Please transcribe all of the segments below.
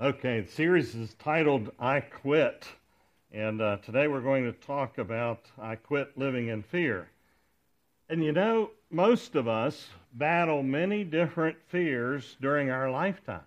Okay, the series is titled I Quit. And uh, today we're going to talk about I Quit Living in Fear. And you know, most of us battle many different fears during our lifetime.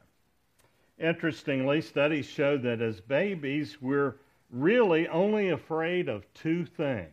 Interestingly, studies show that as babies, we're really only afraid of two things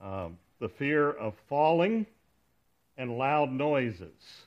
um, the fear of falling and loud noises.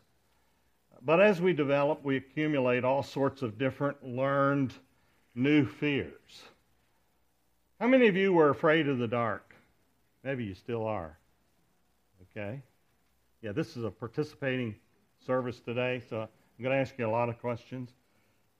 But as we develop, we accumulate all sorts of different learned new fears. How many of you were afraid of the dark? Maybe you still are. Okay? Yeah, this is a participating service today, so I'm going to ask you a lot of questions.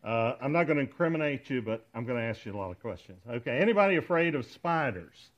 Uh, I'm not going to incriminate you, but I'm going to ask you a lot of questions. Okay, anybody afraid of spiders?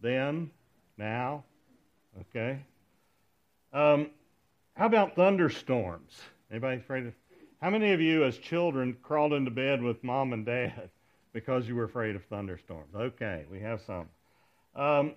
Then, now, okay. Um, how about thunderstorms? Anybody afraid of? How many of you, as children, crawled into bed with mom and dad because you were afraid of thunderstorms? Okay, we have some. Um,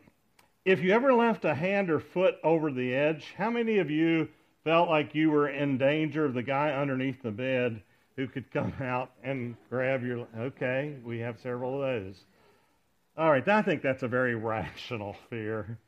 if you ever left a hand or foot over the edge, how many of you felt like you were in danger of the guy underneath the bed who could come out and grab your. Okay, we have several of those. All right, I think that's a very rational fear.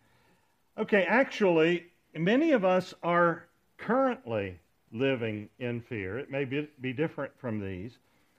Okay, actually, many of us are currently living in fear. It may be, be different from these.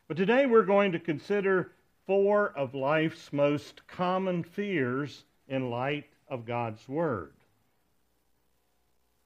But today we're going to consider four of life's most common fears in light of God's Word.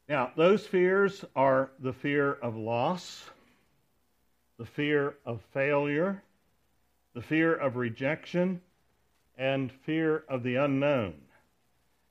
Now, those fears are the fear of loss, the fear of failure, the fear of rejection, and fear of the unknown.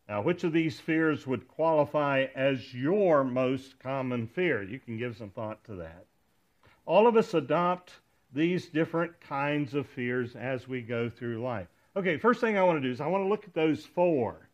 Now, which of these fears would qualify as your most common fear? You can give some thought to that. All of us adopt these different kinds of fears as we go through life. Okay, first thing I want to do is I want to look at those four.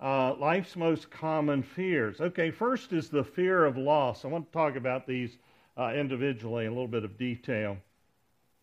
Uh, life's most common fears. Okay, first is the fear of loss. I want to talk about these uh, individually in a little bit of detail.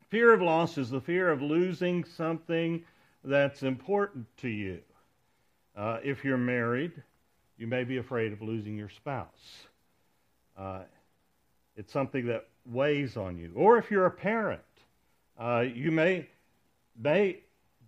Fear of loss is the fear of losing something that's important to you. Uh, if you're married, you may be afraid of losing your spouse. Uh, it's something that weighs on you. Or if you're a parent, uh, you may, may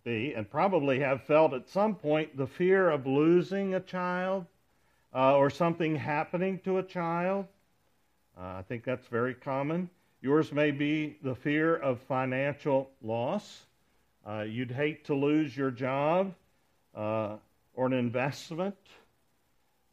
be and probably have felt at some point the fear of losing a child uh, or something happening to a child. Uh, I think that's very common. Yours may be the fear of financial loss. Uh, you'd hate to lose your job uh, or an investment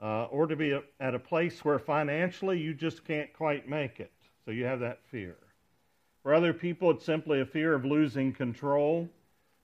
uh, or to be a, at a place where financially you just can't quite make it. So you have that fear. For other people, it's simply a fear of losing control.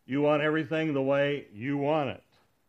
You want everything the way you want it.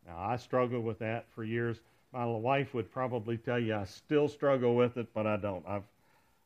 Now, I struggled with that for years. My wife would probably tell you I still struggle with it, but I don't. I've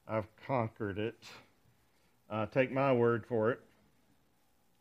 I've conquered it. Uh, take my word for it.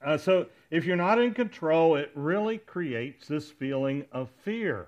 Uh, so, if you're not in control, it really creates this feeling of fear.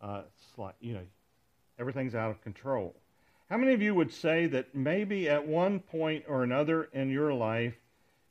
Uh, it's like, you know, everything's out of control. How many of you would say that maybe at one point or another in your life,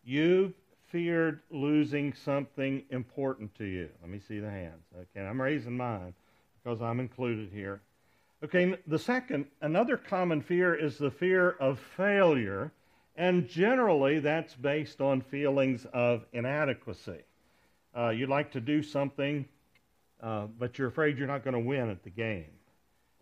you feared losing something important to you? Let me see the hands. Okay, I'm raising mine because I'm included here. Okay, the second, another common fear is the fear of failure, and generally that's based on feelings of inadequacy. Uh, you'd like to do something, uh, but you're afraid you're not going to win at the game.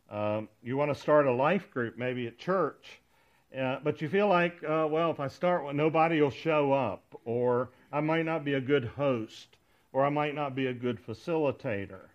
Um, you want to start a life group, maybe at church, uh, but you feel like, uh, well, if I start one, nobody will show up, or I might not be a good host, or I might not be a good facilitator.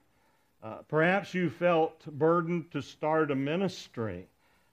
Uh, perhaps you felt burdened to start a ministry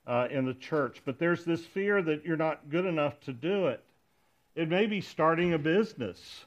uh, in the church, but there's this fear that you're not good enough to do it. It may be starting a business,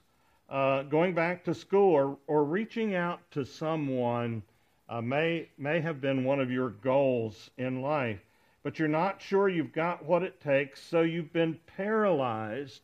uh, going back to school, or, or reaching out to someone uh, may, may have been one of your goals in life, but you're not sure you've got what it takes, so you've been paralyzed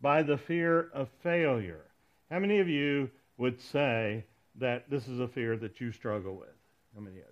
by the fear of failure. How many of you would say, that this is a fear that you struggle with. How many of you?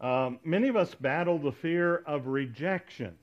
Um, many of us battle the fear of rejection.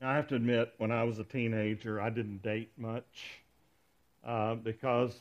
Now, I have to admit, when I was a teenager, I didn't date much uh, because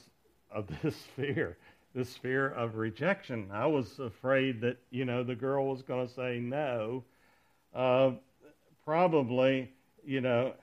of this fear, this fear of rejection. I was afraid that, you know, the girl was going to say no. Uh, probably, you know,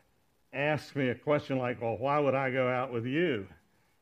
ask me a question like, well, why would I go out with you?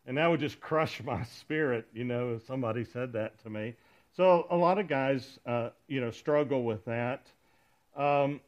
And that would just crush my spirit, you know, if somebody said that to me. So a lot of guys, uh, you know, struggle with that. Um,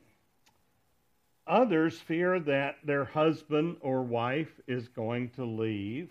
others fear that their husband or wife is going to leave.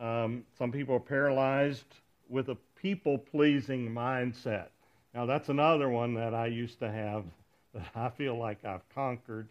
Um, some people are paralyzed with a people pleasing mindset. Now, that's another one that I used to have that I feel like I've conquered.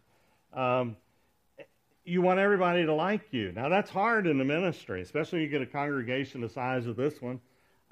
Um, you want everybody to like you. Now, that's hard in the ministry, especially when you get a congregation the size of this one.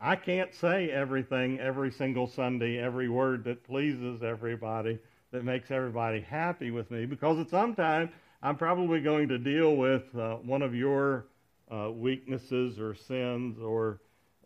I can't say everything every single Sunday, every word that pleases everybody, that makes everybody happy with me, because at some time I'm probably going to deal with uh, one of your uh, weaknesses or sins or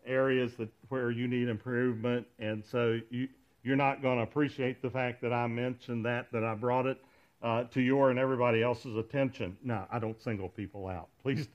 areas that where you need improvement, and so you you're not going to appreciate the fact that I mentioned that that I brought it uh, to your and everybody else's attention. No, I don't single people out. Please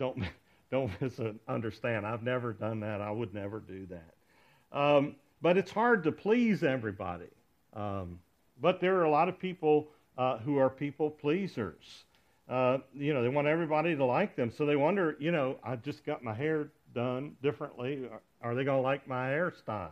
don't don't misunderstand. I've never done that. I would never do that. Um, but it's hard to please everybody. Um, but there are a lot of people uh, who are people pleasers. Uh, you know, they want everybody to like them. So they wonder, you know, I just got my hair done differently. Are they going to like my hairstyle?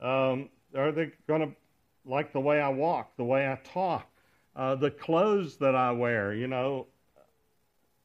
Um, are they going to like the way I walk, the way I talk? Uh, the clothes that I wear, you know,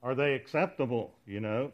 are they acceptable? You know,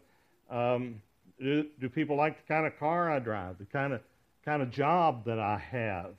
um, do, do, people like the kind of car I drive, the kind of kind of job that I have?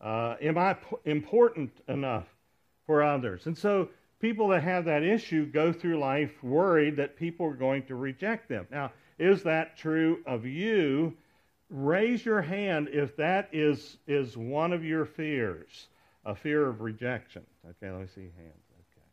Uh, am I p- important enough for others? And so people that have that issue go through life worried that people are going to reject them. Now, is that true of you? Raise your hand if that is is one of your fears a fear of rejection. Okay, let me see hands. Okay.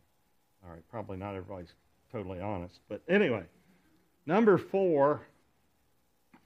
All right, probably not everybody's totally honest. But anyway, number four,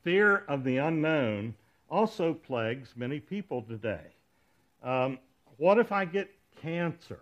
fear of the unknown also plagues many people today. Um, what if I get cancer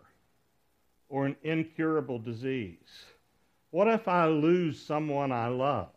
or an incurable disease? What if I lose someone I love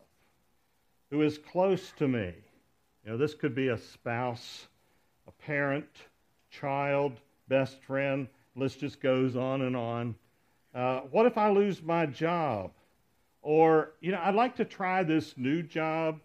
who is close to me? You know, this could be a spouse, a parent, child, best friend. List just goes on and on. Uh, what if I lose my job? Or, you know, I'd like to try this new job,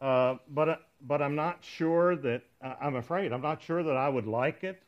uh, but, uh, but I'm not sure that, uh, I'm afraid, I'm not sure that I would like it,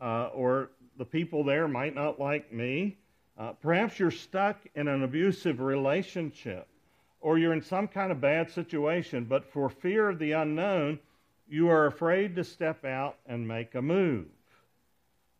uh, or the people there might not like me. Uh, perhaps you're stuck in an abusive relationship, or you're in some kind of bad situation, but for fear of the unknown, you are afraid to step out and make a move.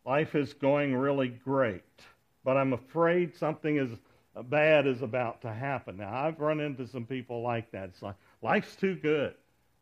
Life is going really great, but I'm afraid something is bad is about to happen. Now, I've run into some people like that. It's like, life's too good.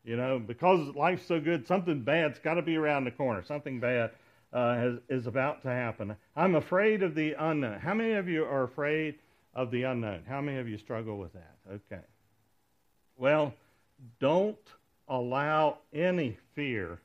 You know, because life's so good, something bad's got to be around the corner. Something bad uh, has, is about to happen. I'm afraid of the unknown. How many of you are afraid of the unknown? How many of you struggle with that? Okay. Well, don't allow any fear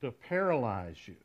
to paralyze you.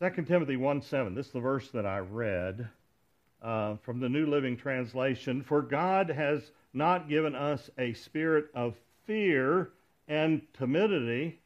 2 Timothy 1 7, this is the verse that I read uh, from the New Living Translation. For God has not given us a spirit of fear and timidity,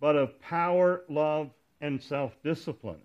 but of power, love, and self discipline.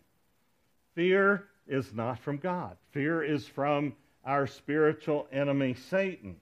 Fear is not from God, fear is from our spiritual enemy, Satan.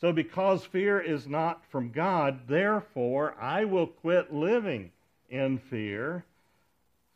So, because fear is not from God, therefore I will quit living in fear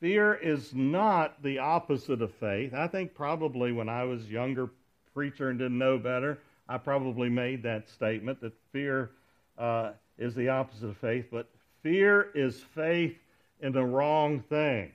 Fear is not the opposite of faith. I think probably when I was younger preacher and didn't know better, I probably made that statement that fear uh, is the opposite of faith, but fear is faith in the wrong things.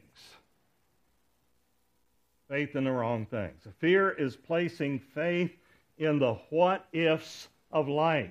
Faith in the wrong things. Fear is placing faith in the what ifs of life.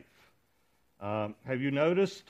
Um, have you noticed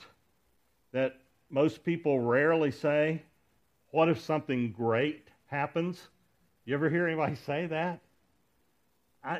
that most people rarely say, what if something great happens? You ever hear anybody say that? I,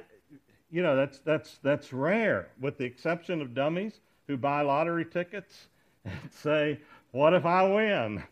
you know, that's, that's, that's rare, with the exception of dummies who buy lottery tickets and say, What if I win?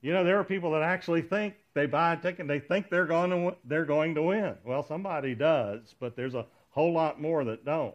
You know, there are people that actually think they buy a ticket, and they think they're going to, they're going to win. Well, somebody does, but there's a whole lot more that don't.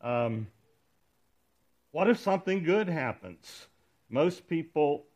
Um, what if something good happens? Most people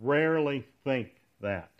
rarely think that.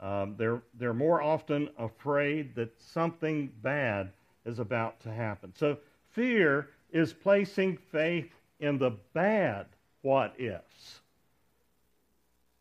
Um, they're, they're more often afraid that something bad is about to happen. So fear is placing faith in the bad what ifs.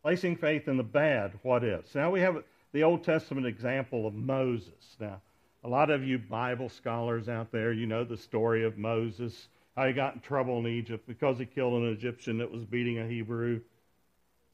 Placing faith in the bad what ifs. Now we have the Old Testament example of Moses. Now, a lot of you Bible scholars out there, you know the story of Moses, how he got in trouble in Egypt because he killed an Egyptian that was beating a Hebrew.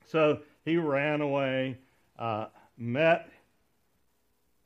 So he ran away, uh, met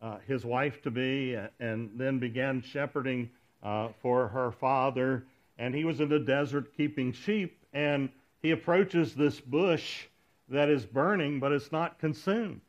uh, his wife to be, and then began shepherding uh, for her father. And he was in the desert keeping sheep, and he approaches this bush that is burning, but it's not consumed.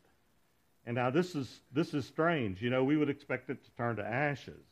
And now this is this is strange. You know, we would expect it to turn to ashes,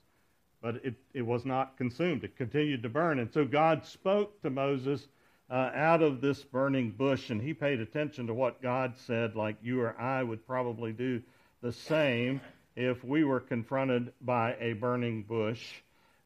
but it, it was not consumed. It continued to burn. And so God spoke to Moses uh, out of this burning bush, and he paid attention to what God said, like you or I would probably do the same if we were confronted by a burning bush.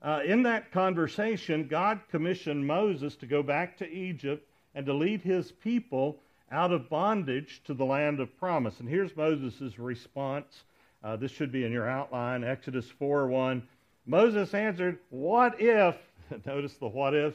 Uh, in that conversation, God commissioned Moses to go back to Egypt and to lead his people out of bondage to the land of promise. And here's Moses' response. Uh, this should be in your outline, Exodus 4 1. Moses answered, What if, notice the what if,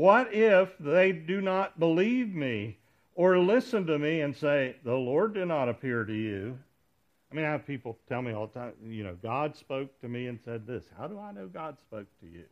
what if they do not believe me or listen to me and say, The Lord did not appear to you? I mean, I have people tell me all the time, you know, God spoke to me and said this. How do I know God spoke to you?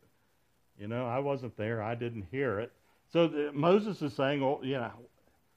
You know, I wasn't there. I didn't hear it. So the, Moses is saying, well, you know,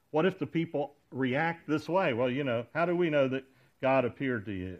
what if the people react this way? Well, you know, how do we know that God appeared to you?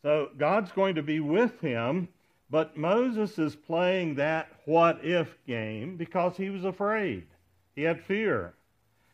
So God's going to be with him, but Moses is playing that what if game because he was afraid. He had fear.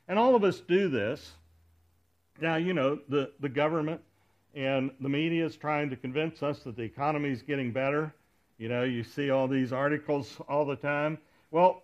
And all of us do this. Now, you know, the, the government and the media is trying to convince us that the economy is getting better. You know, you see all these articles all the time. Well,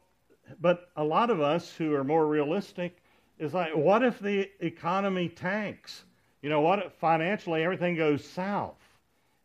but a lot of us who are more realistic is like, what if the economy tanks? You know, what if financially everything goes south?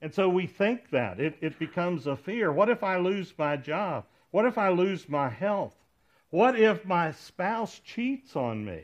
And so we think that. It, it becomes a fear. What if I lose my job? What if I lose my health? What if my spouse cheats on me?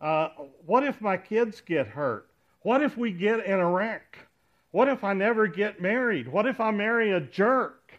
Uh, what if my kids get hurt? What if we get in a wreck? What if I never get married? What if I marry a jerk?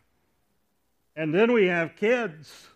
And then we have kids.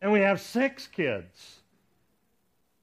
And we have six kids.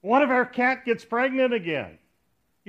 What if our cat gets pregnant again?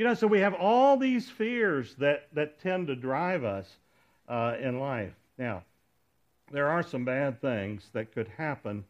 You know, so we have all these fears that, that tend to drive us uh, in life. Now, there are some bad things that could happen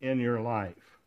in your life.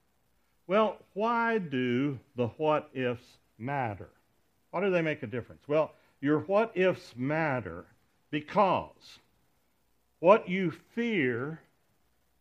Well, why do the what ifs matter? Why do they make a difference? Well, your what ifs matter because what you fear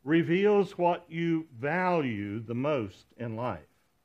reveals what you value the most in life.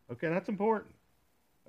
Okay, that's important.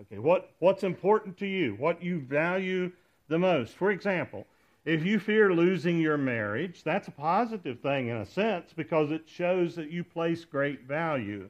Okay, what, what's important to you? What you value the most? For example, if you fear losing your marriage, that's a positive thing in a sense because it shows that you place great value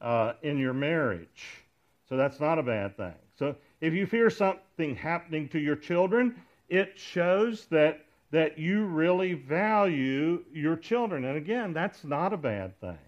uh, in your marriage. So that's not a bad thing. So if you fear something happening to your children, it shows that, that you really value your children. And again, that's not a bad thing.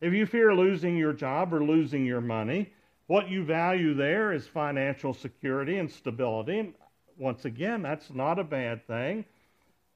If you fear losing your job or losing your money, what you value there is financial security and stability. And once again, that's not a bad thing.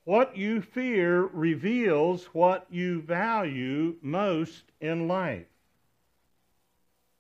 What you fear reveals what you value most in life.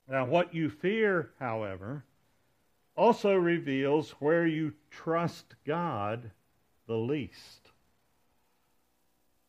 Now, what you fear, however, also reveals where you trust God the least.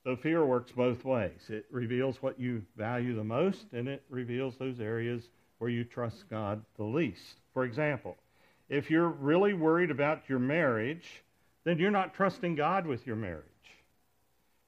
So fear works both ways. It reveals what you value the most, and it reveals those areas where you trust God the least. For example, if you're really worried about your marriage, then you're not trusting God with your marriage.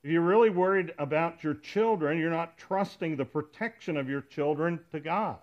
If you're really worried about your children, you're not trusting the protection of your children to God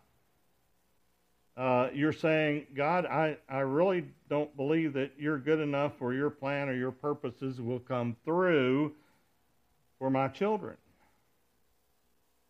uh, you're saying, God, I, I really don't believe that you're good enough or your plan or your purposes will come through for my children.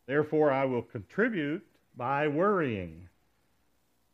Therefore, I will contribute by worrying.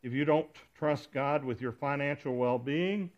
If you don't trust God with your financial well being,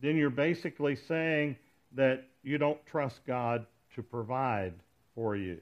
then you're basically saying that you don't trust God to provide for you.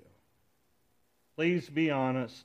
Please be honest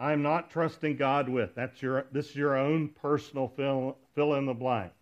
I'm not trusting God with. That's your, this is your own personal fill, fill in the blank.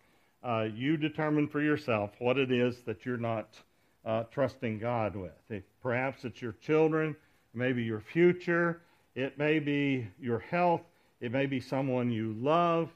Uh, you determine for yourself what it is that you're not uh, trusting God with. If perhaps it's your children, maybe your future, it may be your health, it may be someone you love,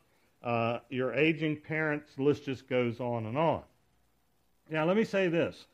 uh, your aging parents. The list just goes on and on. Now, let me say this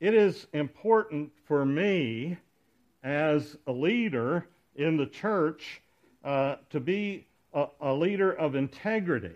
it is important for me as a leader in the church uh, to be a, a, leader of integrity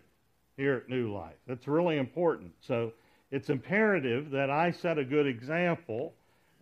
here at New Life. That's really important. So it's imperative that I set a good example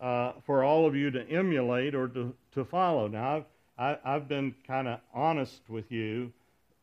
uh, for all of you to emulate or to, to follow. Now, I've, I, have been kind of honest with you,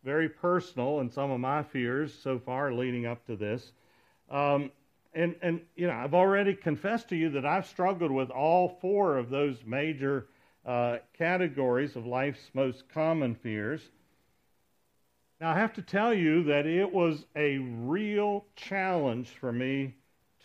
very personal in some of my fears so far leading up to this. Um, and, and, you know, I've already confessed to you that I've struggled with all four of those major uh, categories of life's most common fears. Now, I have to tell you that it was a real challenge for me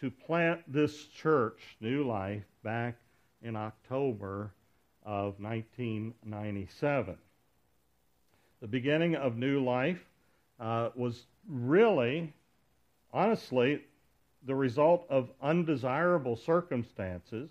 to plant this church, New Life, back in October of 1997. The beginning of New Life uh, was really, honestly, the result of undesirable circumstances.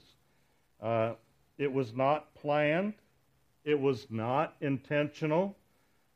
Uh, it was not planned, it was not intentional.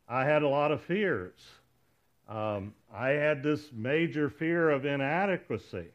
I had a lot of fears. Um, I had this major fear of inadequacy,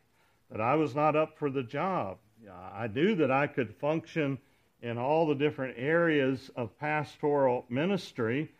that I was not up for the job. I knew that I could function in all the different areas of pastoral ministry,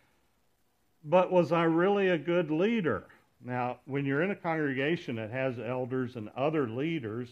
but was I really a good leader? Now, when you're in a congregation that has elders and other leaders,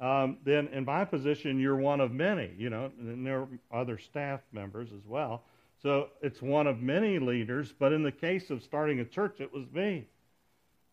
um, then in my position, you're one of many, you know, and there are other staff members as well. So it's one of many leaders, but in the case of starting a church, it was me,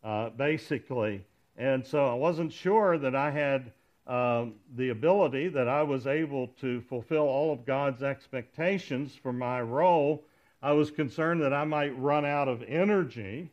uh, basically. And so I wasn't sure that I had um, the ability, that I was able to fulfill all of God's expectations for my role. I was concerned that I might run out of energy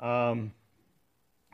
um,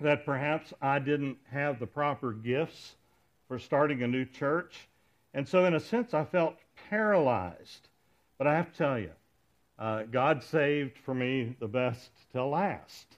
that perhaps I didn't have the proper gifts for starting a new church. And so, in a sense, I felt paralyzed. But I have to tell you, uh, God saved for me the best till last.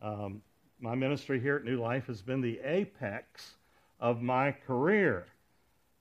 Um, my ministry here at New Life has been the apex of my career.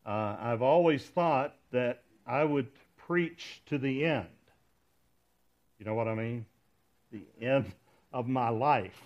Uh, I've always thought that I would preach to the end. You know what I mean? The end of my life.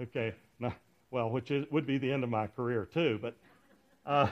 Okay, now, well, which is, would be the end of my career too, but. Uh,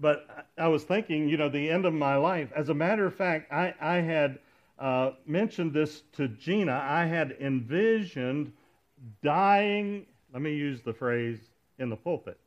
but I was thinking, you know, the end of my life. As a matter of fact, I, I had uh, mentioned this to Gina. I had envisioned dying, let me use the phrase, in the pulpit,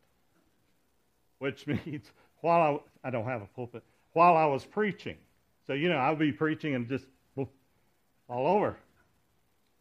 which means while I, I don't have a pulpit, while I was preaching. So, you know, I would be preaching and just all over.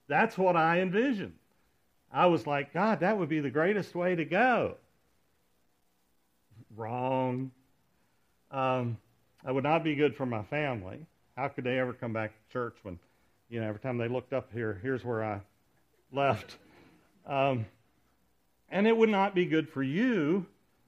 That's what I envisioned. I was like, God, that would be the greatest way to go. Wrong. Um, would not be good for my family. How could they ever come back to church when, you know, every time they looked up here, here's where I left. Um, and it would not be good for you,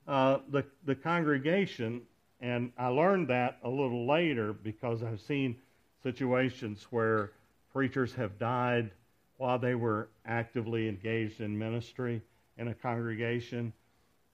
uh, the, the congregation. And I learned that a little later because I've seen situations where preachers have died while they were actively engaged in ministry in a congregation.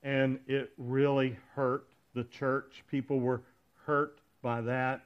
And it really hurt the church. People were hurt by that.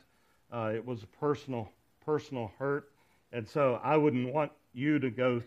Uh, it was a personal, personal hurt. And so I wouldn't want you to go,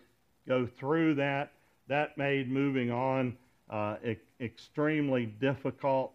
go through that. That made moving on uh, e- extremely difficult.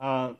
Uh,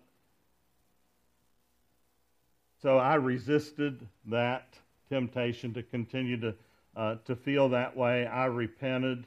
so I resisted that temptation to continue to uh, to feel that way. I repented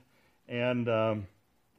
and um,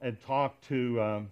and talked to um,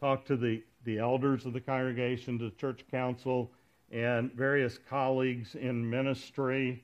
talked to the the elders of the congregation, to the church council, and various colleagues in ministry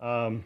um,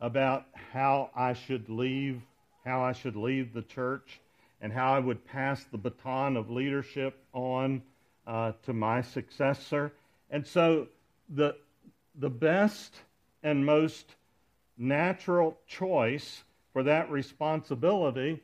about how I should leave how I should leave the church and how I would pass the baton of leadership on uh, to my successor. And so the the best and most natural choice for that responsibility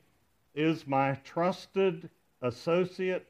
is my trusted associate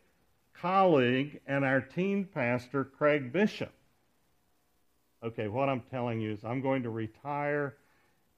colleague and our teen pastor, Craig Bishop. Okay, what I'm telling you is I'm going to retire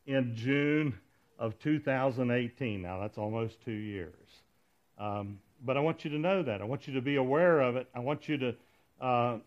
in June of 2018. Now, that's almost two years. Um, but I want you to know that. I want you to be aware of it. I want you to, uh,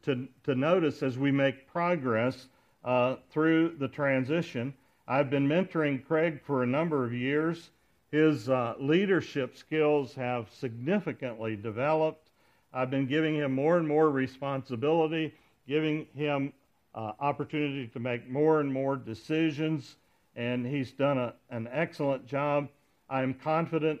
to, to notice as we make progress uh, through the transition. I've been mentoring Craig for a number of years. His uh, leadership skills have significantly developed. I've been giving him more and more responsibility, giving him uh, opportunity to make more and more decisions, and he's done a, an excellent job. I am confident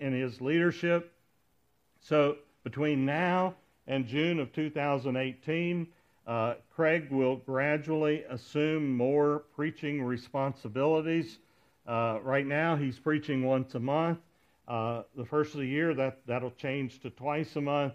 in his leadership. So between now and June of 2018, uh, Craig will gradually assume more preaching responsibilities. Uh, right now, he's preaching once a month. Uh, the first of the year, that, that'll change to twice a month.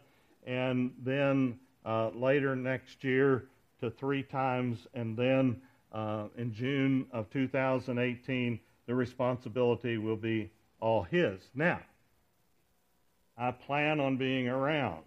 And then uh, later next year to three times. And then uh, in June of 2018, the responsibility will be all his. Now, I plan on being around.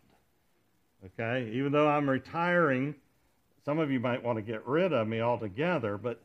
Okay? Even though I'm retiring, some of you might want to get rid of me altogether, but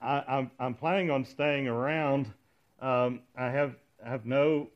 I, am planning on staying around. Um, I have have no.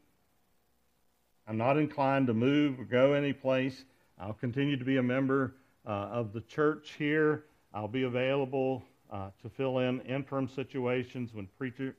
I'm not inclined to move or go anyplace. I'll continue to be a member uh, of the church here. I'll be available uh, to fill in interim situations when preacher,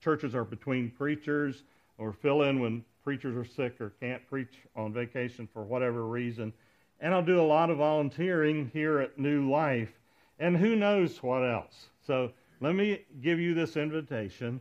churches are between preachers, or fill in when preachers are sick or can't preach on vacation for whatever reason. And I'll do a lot of volunteering here at New Life, and who knows what else. So let me give you this invitation.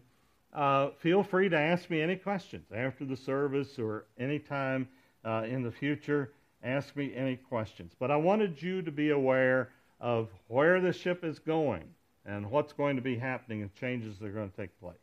Uh, feel free to ask me any questions after the service or anytime uh, in the future. Ask me any questions. But I wanted you to be aware of where the ship is going and what's going to be happening and changes that are going to take place.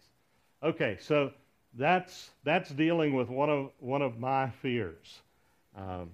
Okay, so that's that's dealing with one of one of my fears. Um,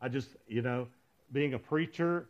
I just, you know, being a preacher,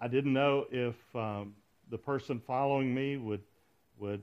I didn't know if um, the person following me would would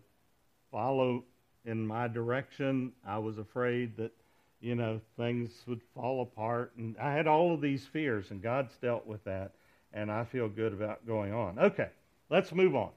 follow in my direction. I was afraid that you know things would fall apart, and I had all of these fears, and God's dealt with that, and I feel good about going on. Okay, let's move on.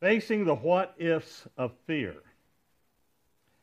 Facing the what ifs of fear.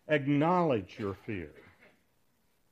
Acknowledge your fear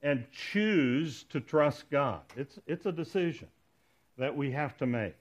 and choose to trust God. It's, it's a decision that we have to make.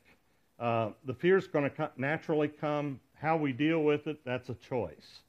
Uh, the fear is going to naturally come. How we deal with it, that's a choice.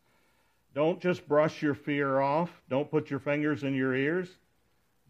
Don't just brush your fear off. Don't put your fingers in your ears.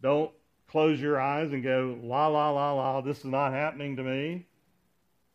Don't close your eyes and go, la, la, la, la, this is not happening to me.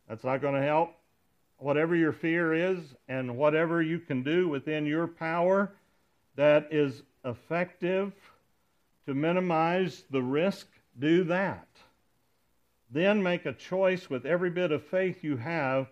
That's not going to help. Whatever your fear is and whatever you can do within your power that is effective to minimize the risk, do that. Then make a choice with every bit of faith you have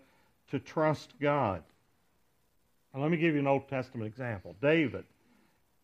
to trust God. Now, let me give you an Old Testament example. David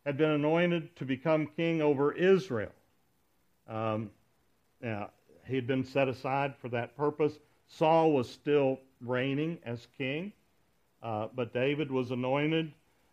had been anointed to become king over Israel. Um, now, he had been set aside for that purpose. Saul was still reigning as king, uh, but David was anointed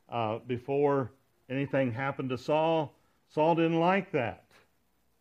uh, before anything happened to Saul. Saul didn't like that.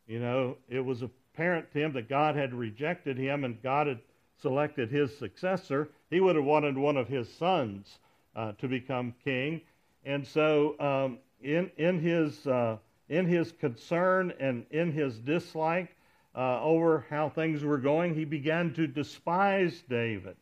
You know, it was apparent to him that God had rejected him and God had selected his successor. He would have wanted one of his sons uh, to become king. And so, um, in, in, his, uh, in his concern and in his dislike uh, over how things were going, he began to despise David.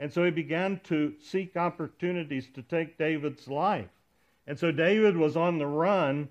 And so he began to seek opportunities to take David's life. And so David was on the run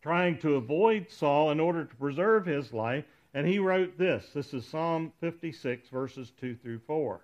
trying to avoid Saul in order to preserve his life. And he wrote this. This is Psalm 56, verses 2 through 4.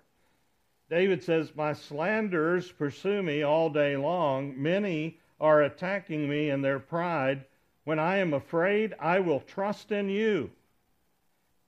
David says, My slanderers pursue me all day long. Many are attacking me in their pride. When I am afraid, I will trust in you.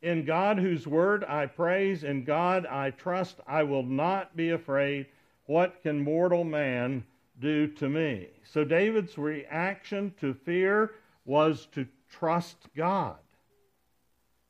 In God, whose word I praise, in God I trust, I will not be afraid. What can mortal man do to me? So David's reaction to fear was to trust God.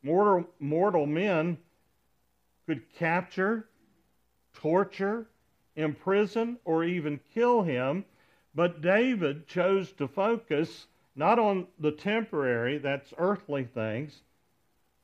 Mortal, mortal men could capture, torture, imprison, or even kill him, but David chose to focus not on the temporary, that's earthly things,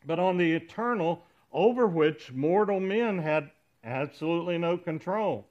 but on the eternal, over which mortal men had absolutely no control.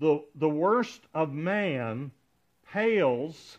The, the worst of man pales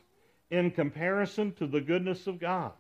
in comparison to the goodness of God.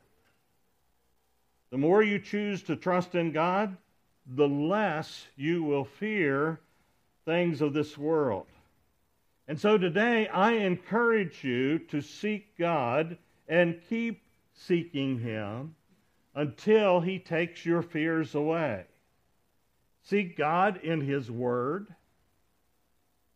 The more you choose to trust in God, the less you will fear things of this world. And so today I encourage you to seek God and keep seeking Him until He takes your fears away. Seek God in His Word,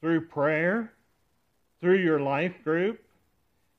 through prayer, through your life group.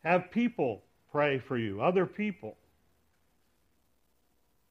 Have people pray for you, other people.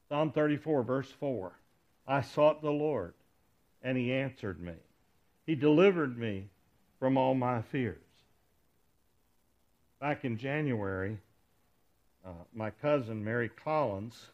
Psalm 34, verse 4. I sought the Lord, and He answered me. He delivered me from all my fears. Back in January, uh, my cousin, Mary Collins,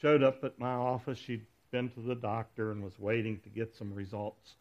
showed up at my office. She'd been to the doctor and was waiting to get some results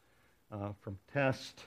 uh, from tests.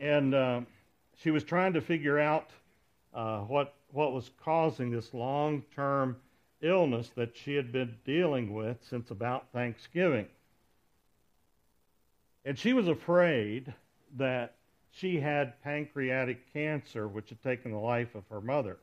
And uh, she was trying to figure out uh, what, what was causing this long term illness that she had been dealing with since about Thanksgiving. And she was afraid that she had pancreatic cancer, which had taken the life of her mother.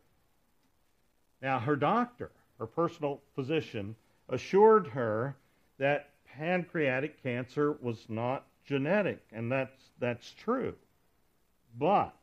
Now, her doctor, her personal physician, assured her that pancreatic cancer was not genetic, and that's, that's true. But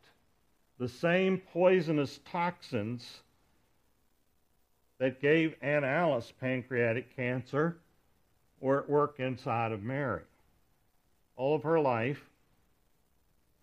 the same poisonous toxins that gave Aunt Alice pancreatic cancer were at work inside of Mary. All of her life,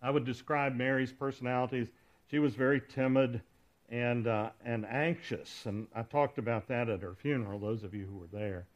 I would describe Mary's personality as she was very timid and, uh, and anxious. And I talked about that at her funeral, those of you who were there.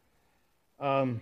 Um,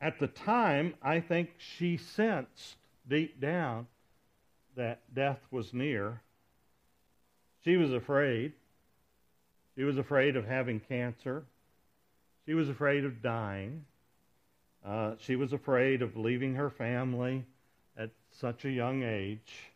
at the time, I think she sensed deep down that death was near. She was afraid. She was afraid of having cancer. She was afraid of dying. Uh, she was afraid of leaving her family such a young age.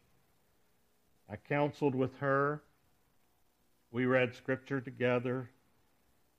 I counseled with her. We read scripture together.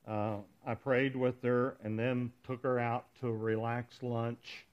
Uh, I prayed with her and then took her out to a relaxed lunch,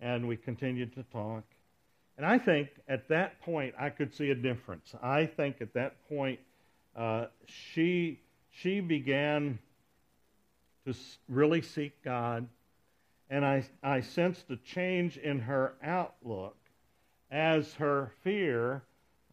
and we continued to talk. And I think at that point I could see a difference. I think at that point uh, she she began to really seek God, and I I sensed a change in her outlook as her fear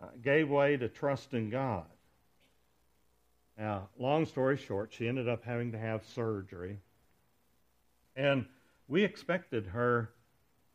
uh, gave way to trust in God. Now, long story short, she ended up having to have surgery, and we expected her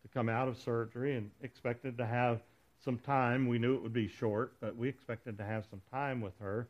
to come out of surgery and expected to have some time. We knew it would be short, but we expected to have some time with her.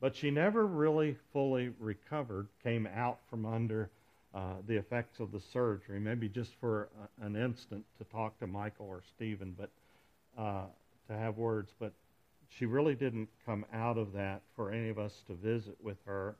But she never really fully recovered, came out from under uh, the effects of the surgery, maybe just for a, an instant to talk to Michael or Stephen, but uh, to have words. But she really didn't come out of that for any of us to visit with her.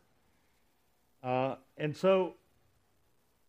Uh, and so,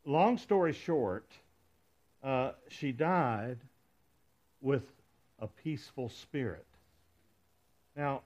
long story short, uh, she died with a peaceful spirit. Now,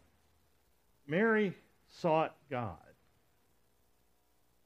Mary sought God.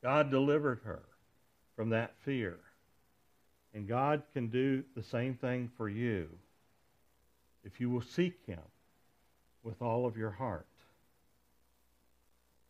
God delivered her from that fear. And God can do the same thing for you if you will seek Him with all of your heart.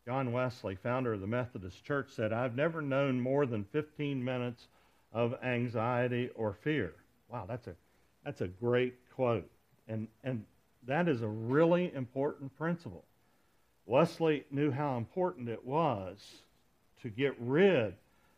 John Wesley, founder of the Methodist Church, said, I've never known more than 15 minutes of anxiety or fear. Wow, that's a that's a great quote. And and that is a really important principle. Wesley knew how important it was to get rid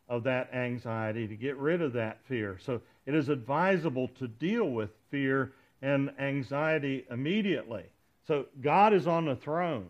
of that anxiety, to get rid of that fear. So it is advisable to deal with fear and anxiety immediately. So God is on the throne,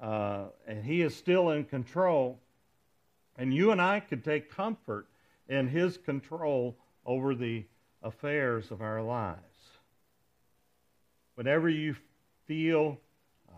uh, and He is still in control. And you and I could take comfort in His control over the affairs of our lives. Whenever you feel uh,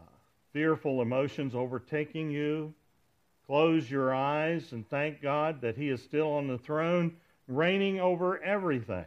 fearful emotions overtaking you, close your eyes and thank God that He is still on the throne, reigning over everything,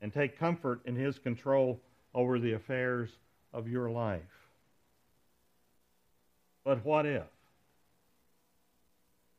and take comfort in His control over the affairs of your life. But what if?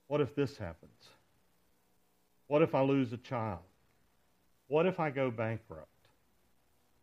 What if this happens? What if I lose a child? What if I go bankrupt?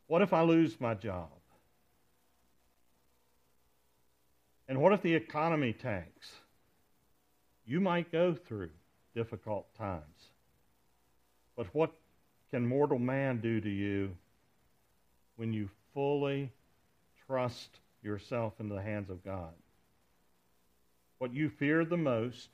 What if I lose my job? And what if the economy tanks? You might go through difficult times. But what can mortal man do to you when you fully trust yourself into the hands of God? What you fear the most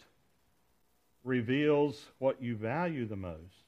reveals what you value the most.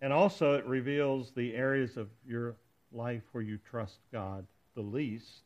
And also, it reveals the areas of your life where you trust God the least.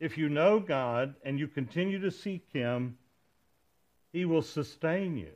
If you know God and you continue to seek Him, He will sustain you.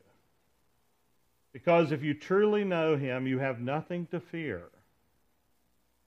Because if you truly know Him, you have nothing to fear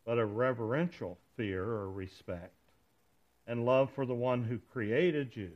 but a reverential fear or respect and love for the one who created you.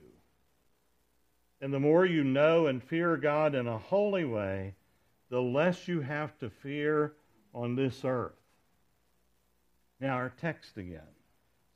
And the more you know and fear God in a holy way, the less you have to fear on this earth. Now, our text again.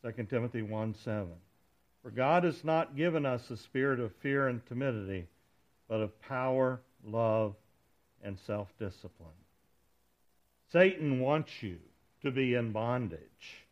2 Timothy 1 7. For God has not given us a spirit of fear and timidity, but of power, love, and self discipline. Satan wants you to be in bondage,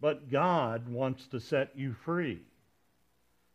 but God wants to set you free.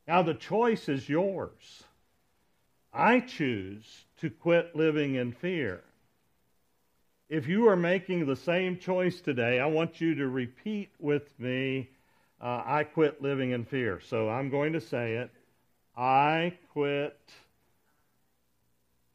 Now, the choice is yours. I choose to quit living in fear. If you are making the same choice today, I want you to repeat with me uh, I quit living in fear. So I'm going to say it. I quit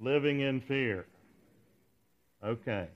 living in fear. Okay,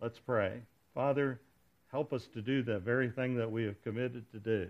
let's pray. Father, help us to do the very thing that we have committed to do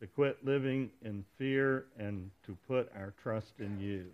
to quit living in fear and to put our trust in you.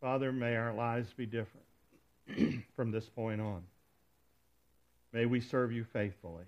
Father, may our lives be different from this point on. May we serve you faithfully.